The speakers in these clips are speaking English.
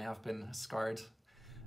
I have been scarred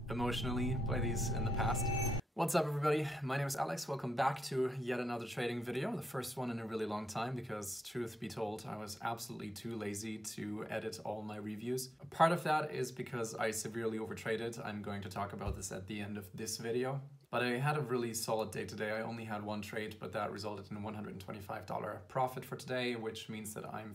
emotionally by these in the past. What's up everybody? My name is Alex. Welcome back to yet another trading video. The first one in a really long time because truth be told, I was absolutely too lazy to edit all my reviews. Part of that is because I severely overtraded. I'm going to talk about this at the end of this video. But I had a really solid day today. I only had one trade, but that resulted in $125 profit for today, which means that I'm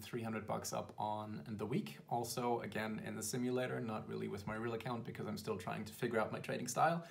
300 bucks up on the week. Also, again, in the simulator, not really with my real account because I'm still trying to figure out my trading style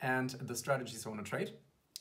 and the strategies I want to trade.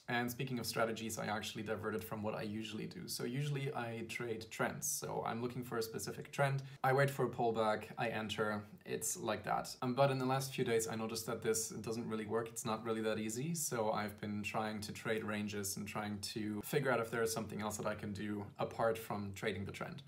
And speaking of strategies, I actually diverted from what I usually do. So usually I trade trends. So I'm looking for a specific trend. I wait for a pullback, I enter, it's like that. Um, but in the last few days, I noticed that this doesn't really work. It's not really that easy. So I've been trying to trade ranges and trying to figure out if there is something else that I can do apart from trading the trend.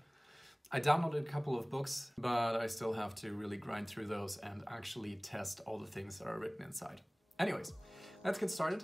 I downloaded a couple of books, but I still have to really grind through those and actually test all the things that are written inside. Anyways, let's get started.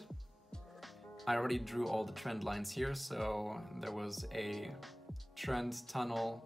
I already drew all the trend lines here, so there was a trend tunnel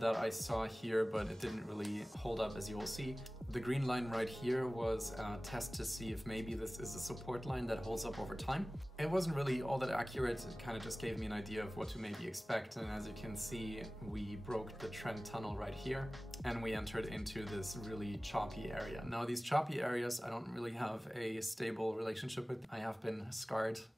that I saw here, but it didn't really hold up as you will see. The green line right here was a test to see if maybe this is a support line that holds up over time. It wasn't really all that accurate, it kind of just gave me an idea of what to maybe expect and as you can see we broke the trend tunnel right here and we entered into this really choppy area. Now these choppy areas I don't really have a stable relationship with. I have been scarred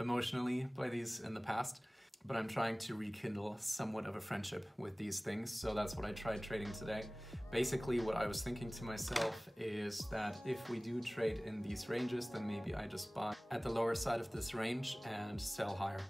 emotionally by these in the past but I'm trying to rekindle somewhat of a friendship with these things. So that's what I tried trading today. Basically, what I was thinking to myself is that if we do trade in these ranges, then maybe I just buy at the lower side of this range and sell higher.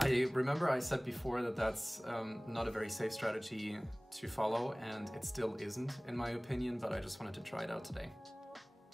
I remember I said before that that's um, not a very safe strategy to follow, and it still isn't, in my opinion, but I just wanted to try it out today.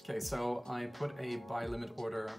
Okay, so I put a buy limit order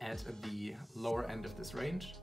at the lower end of this range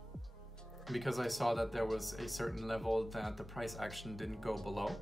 because I saw that there was a certain level that the price action didn't go below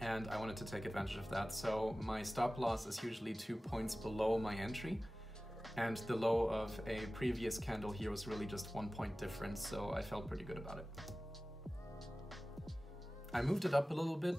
and I wanted to take advantage of that. So my stop loss is usually two points below my entry and the low of a previous candle here was really just one point difference so I felt pretty good about it. I moved it up a little bit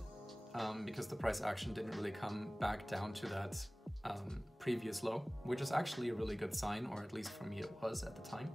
um, because the price action didn't really come back down to that um, previous low, which is actually a really good sign, or at least for me it was at the time.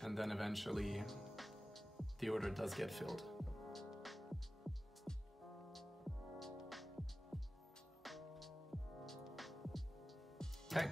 And then eventually the order does get filled. Okay,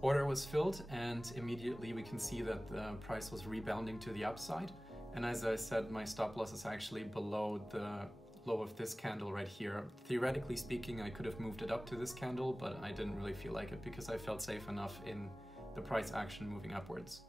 order was filled and immediately we can see that the price was rebounding to the upside. And as I said, my stop loss is actually below the of this candle right here. Theoretically speaking, I could have moved it up to this candle, but I didn't really feel like it because I felt safe enough in the price action moving upwards.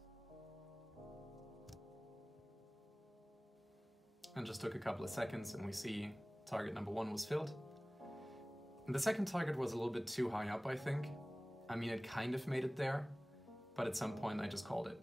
And just took a couple of seconds and we see target number one was filled. And the second target was a little bit too high up, I think. I mean, it kind of made it there, but at some point I just called it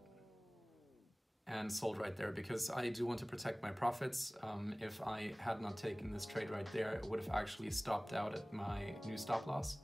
and sold right there because I do want to protect my profits. Um, if I had not taken this trade right there, it would have actually stopped out at my new stop loss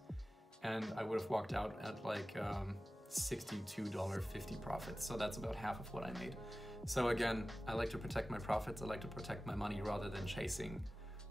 and I would have walked out at like um, $62.50 profit. So that's about half of what I made. So again, I like to protect my profits. I like to protect my money rather than chasing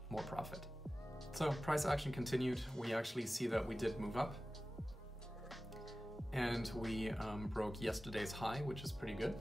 more profit. So price action continued. We actually see that we did move up and we um, broke yesterday's high, which is pretty good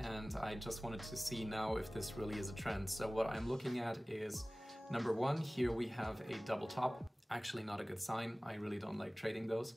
and I just wanted to see now if this really is a trend. So what I'm looking at is number one, here we have a double top, actually not a good sign. I really don't like trading those.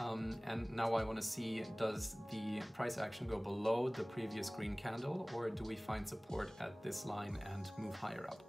Um, and now I want to see, does the price action go below the previous green candle or do we find support at this line and move higher up?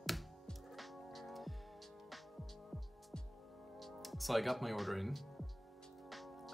So I got my order in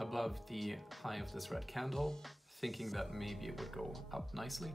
above the high of this red candle thinking that maybe it would go up nicely.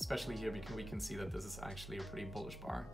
Especially here because we can see that this is actually a pretty bullish bar.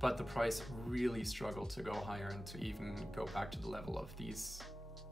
But the price really struggled to go higher and to even go back to the level of these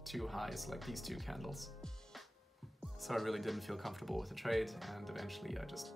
two highs, like these two candles. So I really didn't feel comfortable with the trade and eventually I just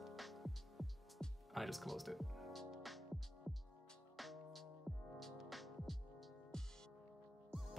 I just closed it.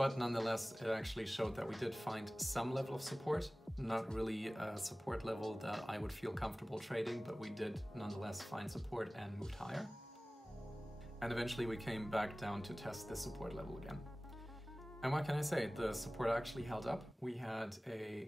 But nonetheless it actually showed that we did find some level of support not really a support level that I would feel comfortable trading, but we did nonetheless find support and moved higher. And eventually we came back down to test this support level again. And what can I say? The support actually held up. We had a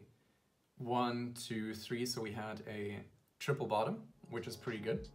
one, two, three, so we had a triple bottom, which is pretty good.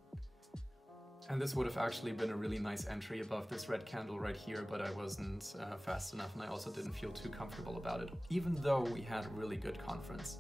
And this would have actually been a really nice entry above this red candle right here, but I wasn't uh, fast enough and I also didn't feel too comfortable about it, even though we had really good confluence.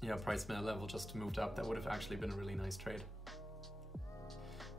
Yeah, price meta level just moved up. That would have actually been a really nice trade.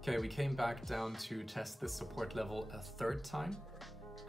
Okay, we came back down to test this support level a third time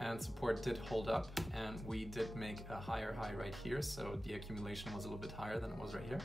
and support did hold up and we did make a higher high right here. So the accumulation was a little bit higher than it was right here,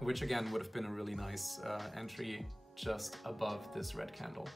which again would have been a really nice uh, entry just above this red candle.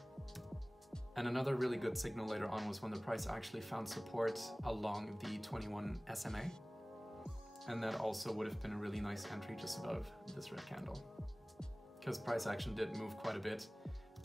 And another really good signal later on was when the price actually found support along the 21 SMA. And that also would have been a really nice entry just above this red candle. Because price action did move quite a bit.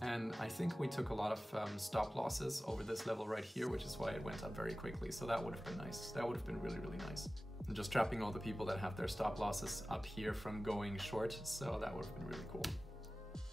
And I think we took a lot of um, stop losses over this level right here, which is why it went up very quickly. So that would have been nice. That would have been really, really nice. And just trapping all the people that have their stop losses up here from going short. So that would have been really cool.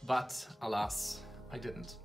But alas, I didn't.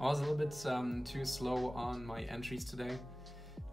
I was a little bit um, too slow on my entries today.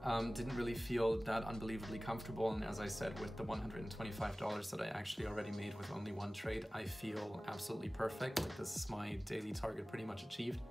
Um, didn't really feel that unbelievably comfortable. And as I said with the $125 that I actually already made with only one trade I feel absolutely perfect. Like this is my daily target pretty much achieved.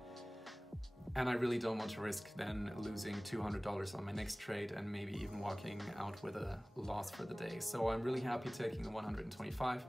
And I really don't want to risk then losing $200 on my next trade and maybe even walking out with a loss for the day. So I'm really happy taking the 125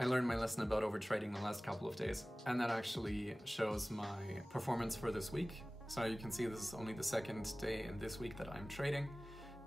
I learned my lesson about overtrading the last couple of days, and that actually shows my performance for this week. So you can see this is only the second day in this week that I'm trading,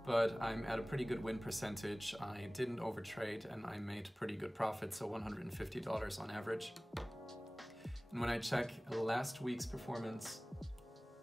but I'm at a pretty good win percentage. I didn't overtrade and I made pretty good profit, so $150 on average. And when I check last week's performance,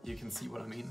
you can see what I mean.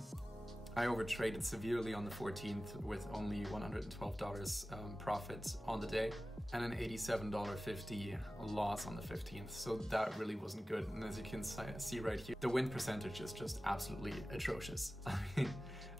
I overtraded severely on the 14th with only $112 um, profit on the day and an $87.50 loss on the 15th. So that really wasn't good. And as you can see right here, the win percentage is just absolutely atrocious. I mean,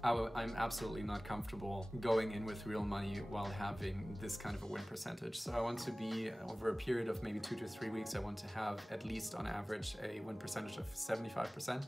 I'm absolutely not comfortable going in with real money while having this kind of a win percentage. So I want to be over a period of maybe two to three weeks, I want to have at least on average a win percentage of 75%.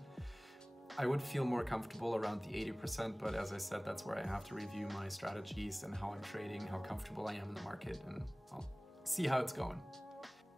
I would feel more comfortable around the 80%, but as I said, that's where I have to review my strategies and how I'm trading, how comfortable I am in the market, and I'll see how it's going.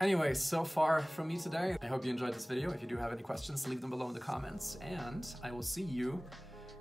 Anyway, so far from me today. I hope you enjoyed this video. If you do have any questions, leave them below in the comments, and I will see you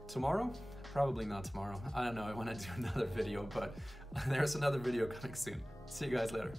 tomorrow. Probably not tomorrow. I don't know, I want to do another video, but there's another video coming soon. See you guys later.